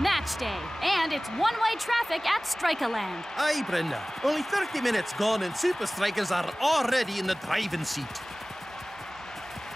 Match day, and it's one-way traffic at Strikerland. Aye, Brenda. Only 30 minutes gone and Supa Strikas are already in the driving seat.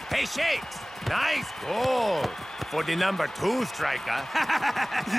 Hey, Shakes! Nice goal for the number two striker.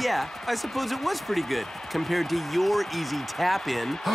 yeah, I suppose it was pretty good compared to your easy tap-in.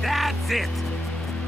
That's it!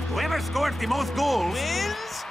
Whoever scores the most goals... Wins?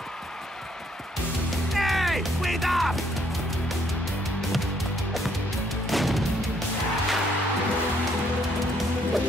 It's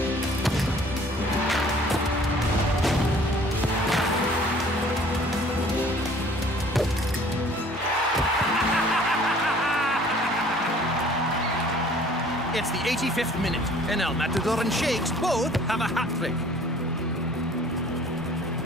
the 85th minute, and El Matador and Shakes both have a hat trick.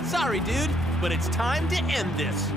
Sorry, dude, but it's time to end this.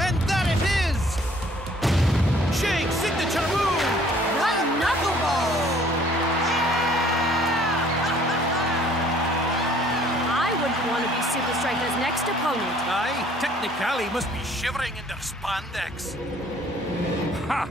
And there it is! Shakes' signature move! I wouldn't want to be Super Striker's next opponent. Aye, Technicali must be shivering in their spandex. Ha!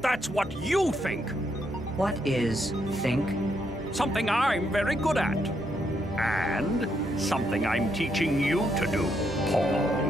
That's what you think. What is think? Something I'm very good at. And something I'm teaching you to do, Paul.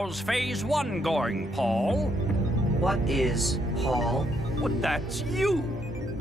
How's phase one going, Paul? What is Paul? Well, that's you.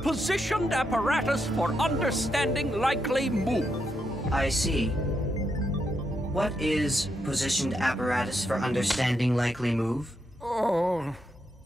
Positioned apparatus for understanding likely move. I see. What is positioned apparatus for understanding likely move? Oh.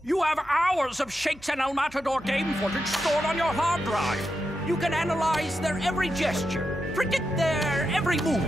You have hours of Shakes and El Matador game footage stored on your hard drive. You can analyze their every gesture, predict their every move,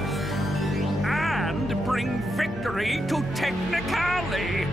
and bring victory to Technicali.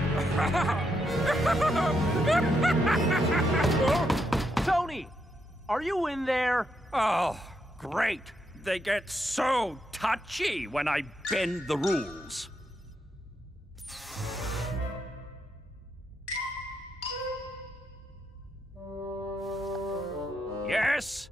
Tony, are you in there? oh, great. They get so touchy when I bend the rules. Yes?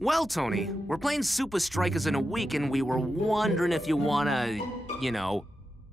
Well, Tony, we're playing Supa Strikas in a week, and we were wondering if you wanna, you know,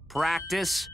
practice.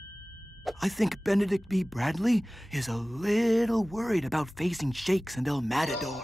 I think Benedict B. Bradley is a little worried about facing Shakes and El Matador.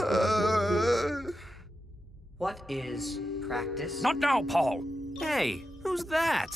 What is practice? Not now, Paul. Hey, who's that?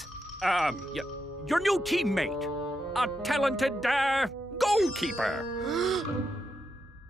Um, y- your new teammate, a talented uh, goalkeeper.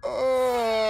oh.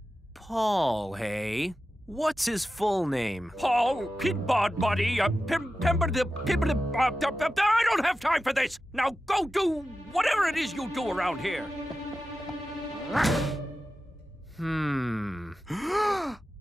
Paul, hey? What's his full name? Paul Pidbod Buddy, uh, pim, pimper the pimper the. Uh, d- d- d- I don't have time for this. Now go do whatever it is you do around here. Hmm.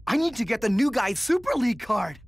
I need to get the new guy's Super League card.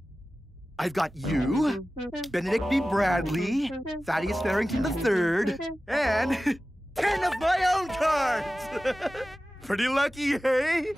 I've got you, Benedict B. Bradley, Thaddeus Farrington III, and 10 of my own cards! Pretty lucky, hey?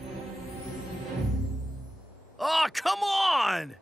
Oh, come on!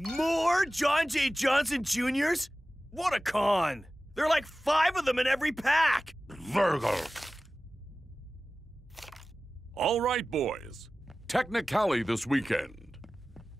More John J. Johnson Jr.'s? What a con! There are like five of them in every pack! Virgo. All right, boys. Technicali this weekend.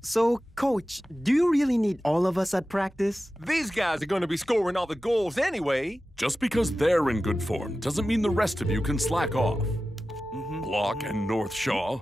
So, coach, do you really need all of us at practice? These guys are going to be scoring all the goals anyway. Just because they're in good form doesn't mean the rest of you can slack off. Mm-hmm. Blok and North Shaw.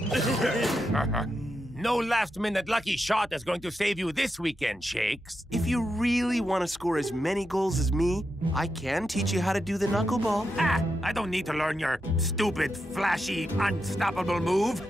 No last minute lucky shot is going to save you this weekend, Shakes. If you really want to score as many goals as me, I can teach you how to do the knuckleball. Ah, I don't need to learn your stupid, flashy, unstoppable move.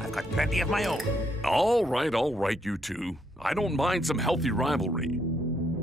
I've got plenty of my own. All right, all right, you two. I don't mind some healthy rivalry.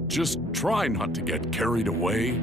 Just try not to get carried away.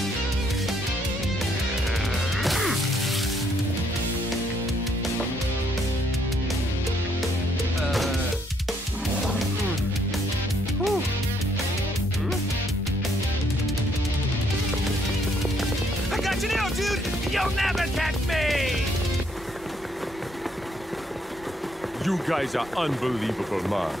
You guys are unbelievable, man.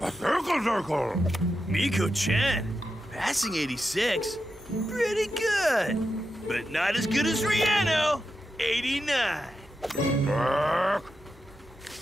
A circle circle. Miko Chen, passing 86. Pretty good. But not as good as Rihanna, 89.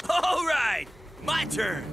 All right, my turn.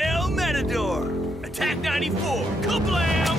El Matador, attack 94, kablam!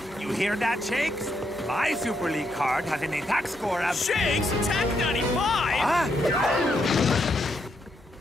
you hear that, Shakes? My Super League card has an attack score of... Shakes, attack 95! Huh?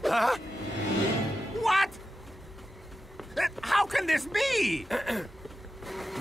Huh? What? Uh, How can this be?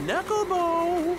Knuckleball!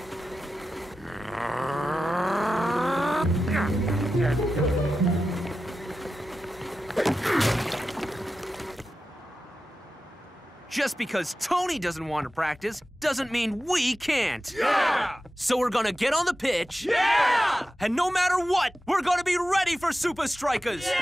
Just because Tony doesn't want to practice doesn't mean we can't. Yeah! So we're gonna get on the pitch. Yeah! And no matter what, we're gonna be ready for Supa Strikas. Yeah.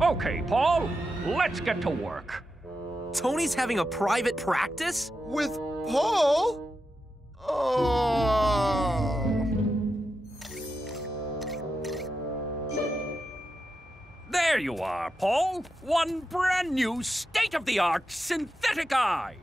Uh-huh. Okay, Paul, let's get to work. Tony's having a private practice? With Paul? Oh. There you are, Paul. One brand new state-of-the-art synthetic eye.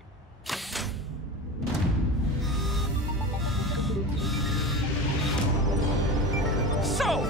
So,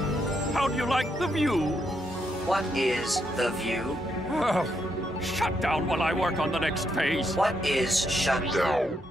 how do you like the view? What is the view? Oh, shut down while I work on the next phase. What is shut down?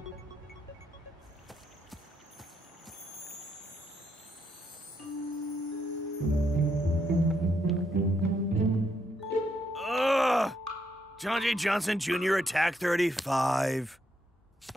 John J. Johnson Jr., attack 35.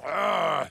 Ugh.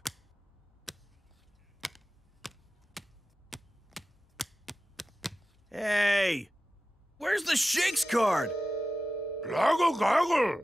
Hey! Where's the Shakes card? Gargle, gargle.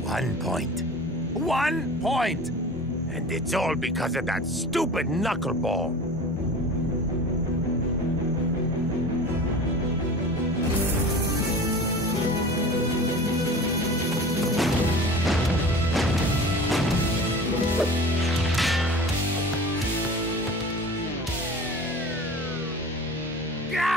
One point. One point! And it's all because of that stupid knuckleball.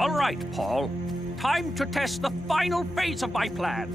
All right, Paul. Time to test the final phase of my plan.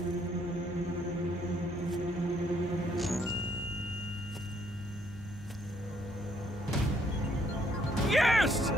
Yes!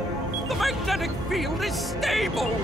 The magnetic field is stable!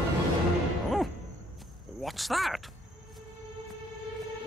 Oh, what's that?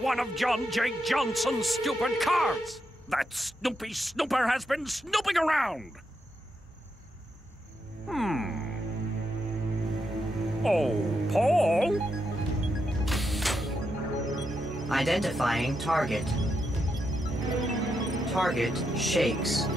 One of John Jake Johnson's stupid cards! That Snoopy Snooper has been snooping around! Oh, Paul? Identifying target. Target shakes.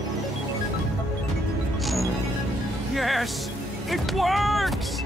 Yes, it works!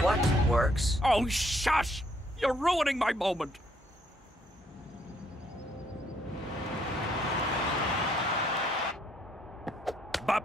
What works? Oh, shush! You're ruining my moment.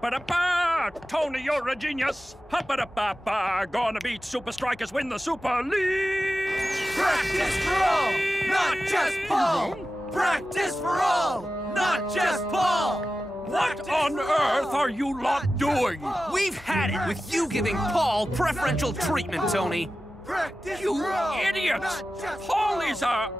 Ba-ba-da-ba! Tony, you're a genius! Ha-ba-da-ba-ba! Gonna beat Supa Strikas, win the Super League! Practice for all, not just Paul! Practice for all, not just Paul! What on earth are you lot doing? We've had it with you giving Paul preferential treatment, Tony. Practice You idiots! Paul is a...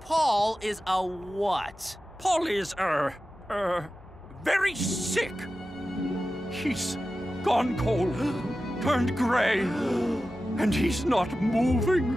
Paul is a what? Paul is, er, er, very sick. He's gone cold, turned gray, and he's not moving.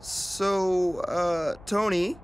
So, uh, Tony,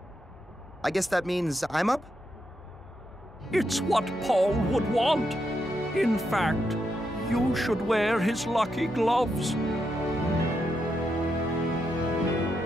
I guess that means I'm up? It's what Paul would want. In fact, you should wear his lucky gloves.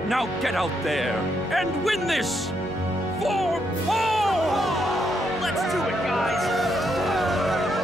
Now get out there and win this for Paul! It, guys!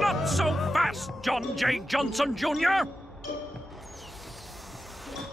Not so fast, John J. Johnson Jr.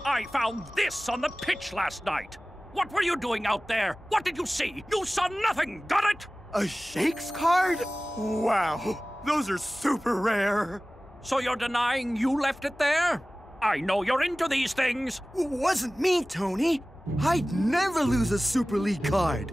I found this on the pitch last night. What were you doing out there? What did you see? You saw nothing, got it? A Shakes card? Wow, those are super rare. So you're denying you left it there? I know you're into these things. Wasn't me, Tony. I'd never lose a Super League card.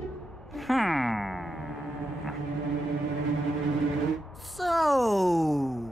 Hmm. So.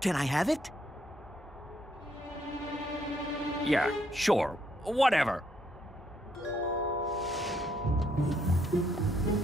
Can I have it? Yeah, sure. Whatever.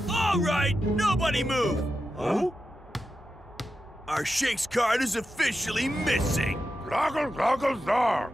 All right, nobody move! Huh? Our Shakes card is officially missing. Gloggle, gloggle, zar.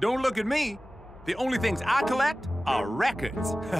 Don't look at me. The only things I collect are records.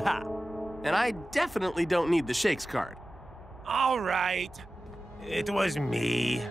and I definitely don't need the Shakes card. All right. It was me.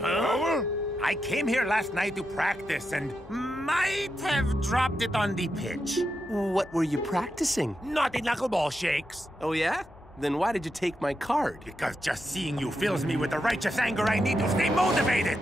Huh? I came here last night to practice and might have dropped it on the pitch. What were you practicing? Naughty knuckleball shakes. Oh, yeah? Then why did you take my card? Because just seeing you fills me with the righteous anger I need to stay motivated.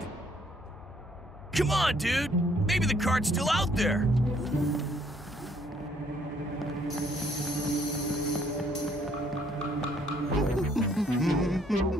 Come on, dude. Maybe the card's still out there.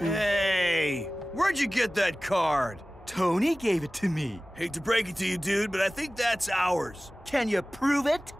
Hey, where'd you get that card? Tony gave it to me. Hate to break it to you, dude, but I think that's ours. Can you prove it?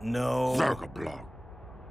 no. Zergablow.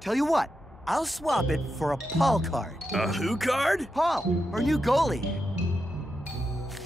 Tell you what, I'll swap it for a Paul card. A who card? Paul, our new goalie.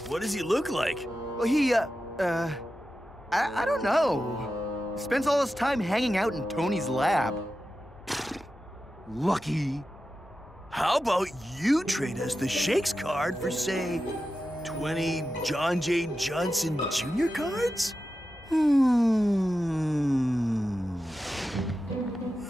What does he look like? Well, he, uh, uh, I, I don't know. Spends all his time hanging out in Tony's lab. Lucky. How about you trade us the Shakes card for, say, 20 John J. Johnson Jr. cards? Hmm.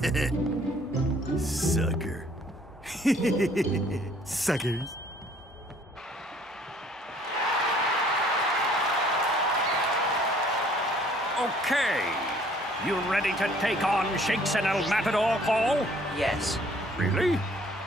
Sucker. Suckers. Okay. You ready to take on Shakes and El Matador, Paul? Yes. Really?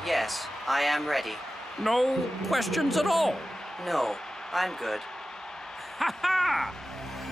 Yes, I am ready. No questions at all? No, I'm good. Ha ha!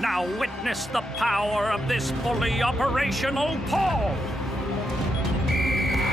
Now witness the power of this fully operational Paul!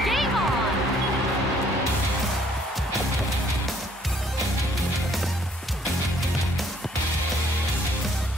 Game on!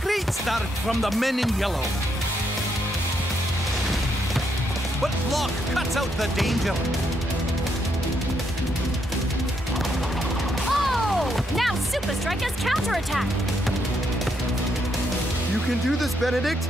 Great start from the men in yellow. But Blok cuts out the danger. Oh! Now Supa Strikas counterattack! You can do this, Benedict.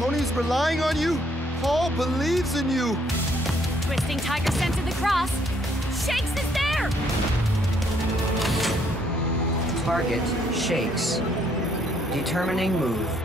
Tony's relying on you. Paul believes in you. Twisting Tiger center the cross. Shakes is there! Target shakes. Determining move.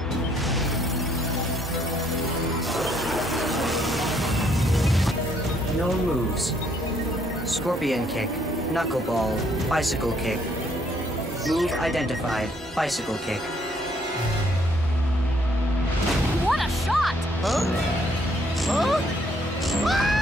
No moves. Scorpion kick, knuckleball, bicycle kick. Move identified, bicycle kick. What a shot! Huh? Huh? Ah!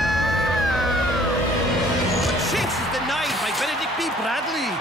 But Shakes is denied by Benedict B. Bradley.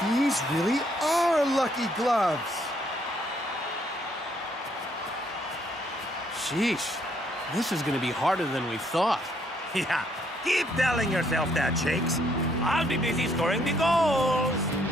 These really are lucky gloves. Sheesh. This is gonna be harder than we thought. Yeah, keep telling yourself that, Shakes. I'll be busy scoring the goals.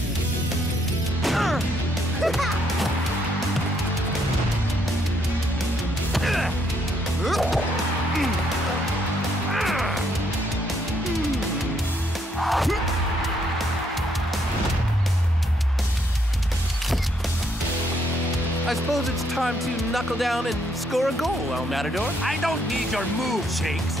Knuckle down and score a goal, El Matador. I don't need your move, Shakes.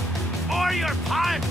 Or your punch.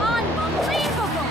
Unbelievable!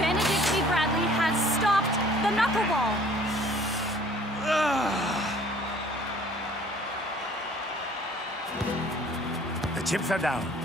Benedict B. Bradley has stopped the knuckleball. Ah. The chips are down.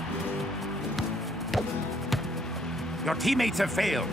Your teammates have failed,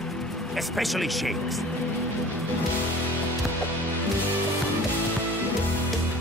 especially Shakes.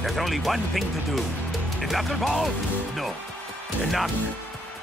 There's only one thing to do. The knuckleball? No. The knuck.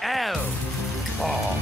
L. Ball.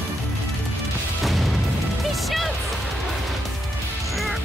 He shoots!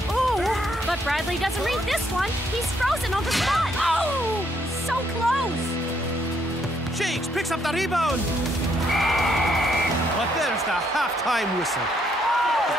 Oh, but Bradley doesn't read this one. He's frozen on the spot. Oh, so close. Shakes picks up the rebound. But there's the halftime whistle.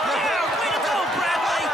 Yeah, way to go, Bradley!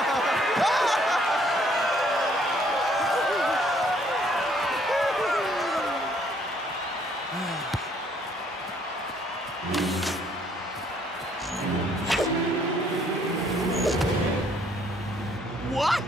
What?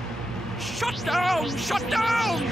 Shut down! Shut down!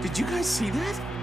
Did you guys see that?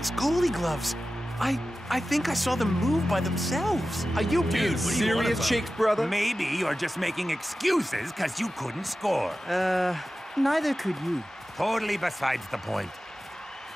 Benedict's goalie gloves. I I think I saw them move by themselves. Are you being serious, Shakes, brother? Maybe you're just making excuses because you couldn't score. Uh, neither could you. Totally besides the point.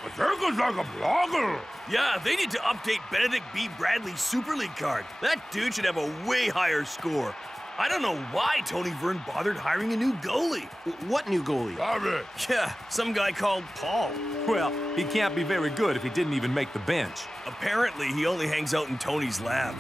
But there goes like a blogger. Yeah, they need to update Benedict B. Bradley's Super League card. That dude should have a way higher score. I don't know why Tony Vern bothered hiring a new goalie. What new goalie? Harvey. Yeah, some guy called Paul. Well, he can't be very good if he didn't even make the bench. Apparently, he only hangs out in Tony's lab.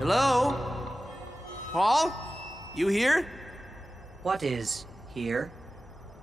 Hello? Paul? You here? What is here?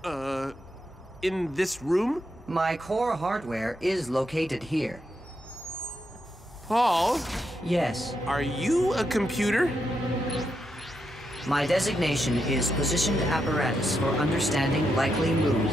Uh, in this room? My core hardware is located here. Paul? Yes. Are you a computer? My designation is Positioned Apparatus for Understanding Likely Move.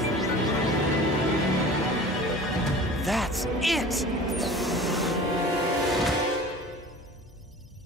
That's it!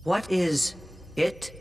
What is it?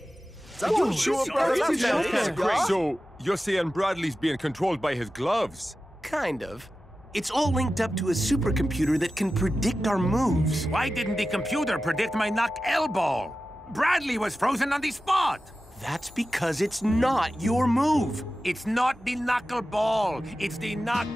Oh, sure, brother, brother, that's that's okay. great. So, you're saying Bradley's being controlled by his gloves? Kind of. It's all linked up to a supercomputer that can predict our moves. Why didn't the computer predict my knock L ball? Bradley was frozen on the spot. That's because it's not your move. It's not the knuckle ball. It's the knock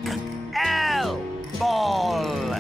L ball.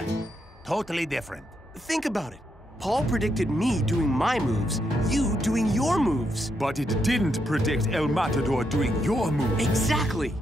Totally different. Think about it. Paul predicted me doing my moves, you doing your moves. But it didn't predict El Matador doing your move. Exactly.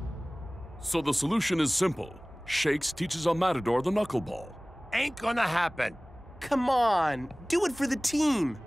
So the solution is simple. Shakes teaches a matador the knuckleball. Ain't gonna happen. Come on, do it for the team.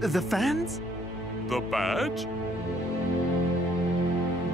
The fans? The badge?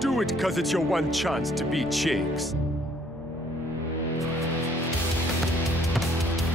Do it because it's your one chance to beat Shakes.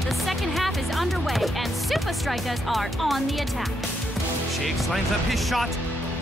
The second half is underway, and Supa Strikas are on the attack. Shakes lines up his shot,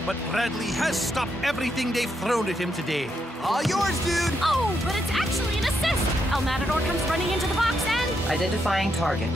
but Bradley has stopped everything they've thrown at him today. All yours, dude. Oh, but it's actually an assist. El Matador comes running into the box and. Identifying target.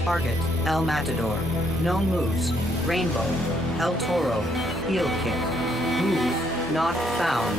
Target, El Matador. Known moves. Rainbow. El Toro. Heel kick. Move. Not found.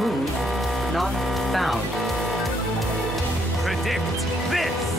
Move. Not found. Predict this.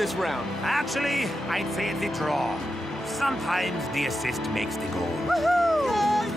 This round. Actually, I'd say it's a draw. Sometimes the assist makes the goal. you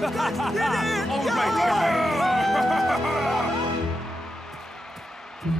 guys did it! All right,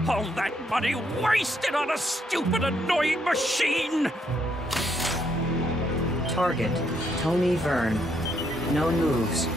All that money wasted on a stupid, annoying machine! Target. Tony Vern. No moves.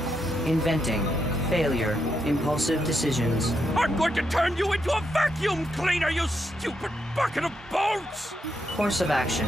Inventing. Failure. Impulsive decisions. I'm going to turn you into a vacuum cleaner, you stupid bucket of bolts! Course of action.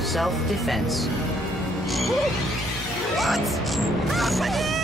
Self-defense. What's happening?